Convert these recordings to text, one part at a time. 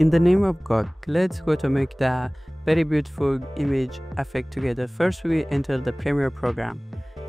In the name of God, let's go to make the very beautiful image effect together. First, we enter the Premiere program.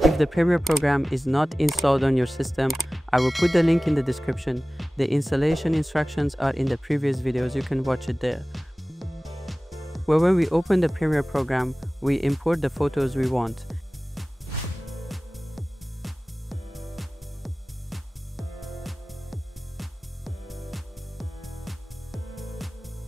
If the Premiere program is not installed on your system, I will put the link in the description. The installation instructions are in the previous videos, you can watch it there. Well, when we open the Premiere program, we import the photos we want.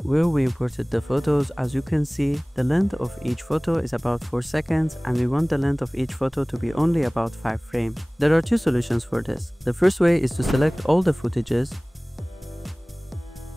Where we imported the photos, as you can see, the length of each photo is about 4 seconds and we want the length of each photo to be only about 5 frames. There are two solutions for this. The first way is to select all the footages,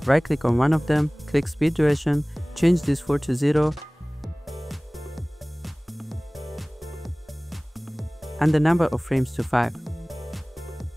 right click on one of them, click speed duration, change this 4 to 0 and the number of frames to 5.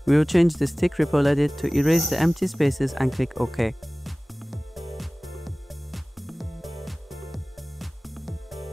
We will change the stick ripple edit to erase the empty spaces and click OK.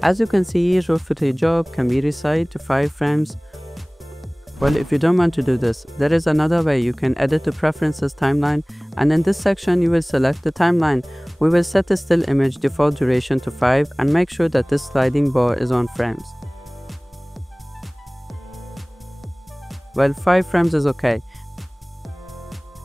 As you can see, raw footage job can be resized to 5 frames. Well, if you don't want to do this, there is another way. You can edit the preferences timeline and in this section you will select the timeline. We will set the still image default duration to 5 and make sure that this sliding bar is on frames. Well, 5 frames is okay.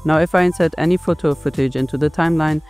Now if I insert any photo footage into the timeline,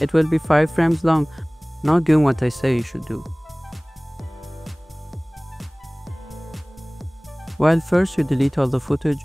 it will be 5 frames long not doing what I say you should do. Well, first you delete all the footage.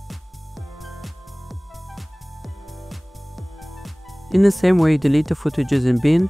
In the same way, you delete the footages in bin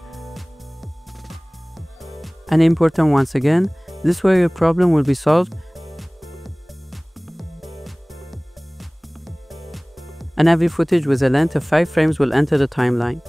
and import them once again. This way your problem will be solved and every footage with a length of 5 frames will enter the timeline.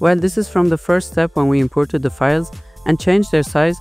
Well, this is from the first step when we imported the files and changed their size.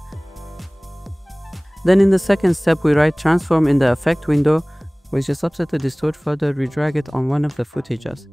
Then in the second step, we write transform in the effect window, which is subset to distort further, redrag it on one of the footages.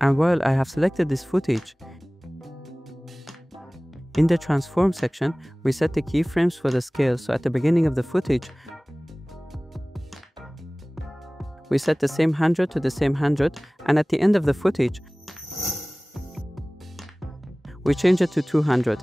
And while I have selected this footage, in the transform section, we set the keyframes for the scale. So at the beginning of the footage, we set the same 100 to the same 100 and at the end of the footage we change it to 200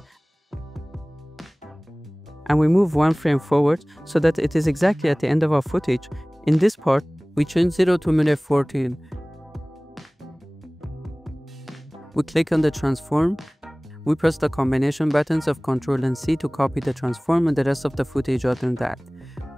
and we move one frame forward so that it is exactly at the end of our footage. In this part, we change 0 to minute 14. We click on the transform. We press the combination buttons of Ctrl and C to copy the transform and the rest of the footage other than that.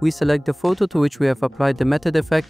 We select the photo to which we have applied the method effect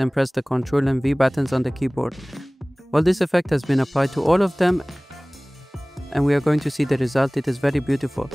then press the Ctrl and V buttons on the keyboard. Well, this effect has been applied to all of them and we are going to see the result. It is very beautiful.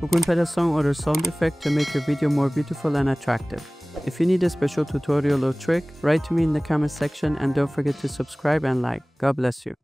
We can put a song or a sound effect to make your video more beautiful and attractive. If you need a special tutorial or trick, write to me in the comment section and don't forget to subscribe and like. God bless you.